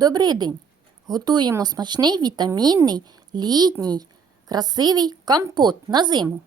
Добрий день! Готуємо смачний вітамінний, літній, красивий компот на зиму.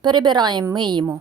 Перебираємо, миємо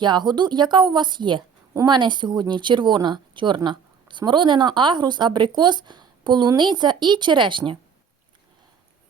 ягоду, яка у вас є. У мене сьогодні червона, чорна смородина, агрус, абрикос, полуниця і черешня.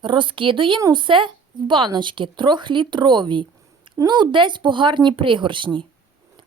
Розкидуємо усе в баночки трьохлітрові, ну, десь по гарній пригоршні,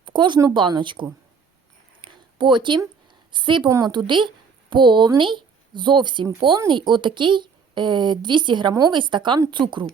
в кожну баночку. Потім сипемо туди повний, зовсім повний, отакий е, 200 грамовий стакан цукру.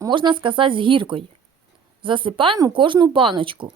Можна сказати, з гіркою. Засипаємо кожну баночку.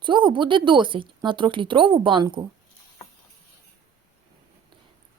Цього буде досить на трьохлітрову банку.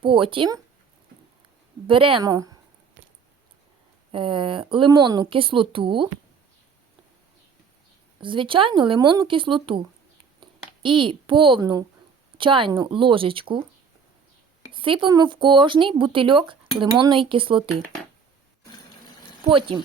Потім беремо е, лимонну кислоту, звичайну лимонну кислоту і повну чайну ложечку сипемо в кожний бутильок лимонної кислоти. Потім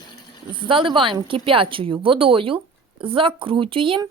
заливаємо кип'ячою водою, закручуємо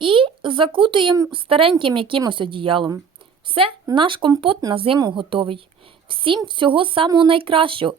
і закутуємо стареньким якимось одіялом. Все, наш компот на зиму готовий. Всім всього самого найкращого.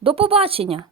До побачення!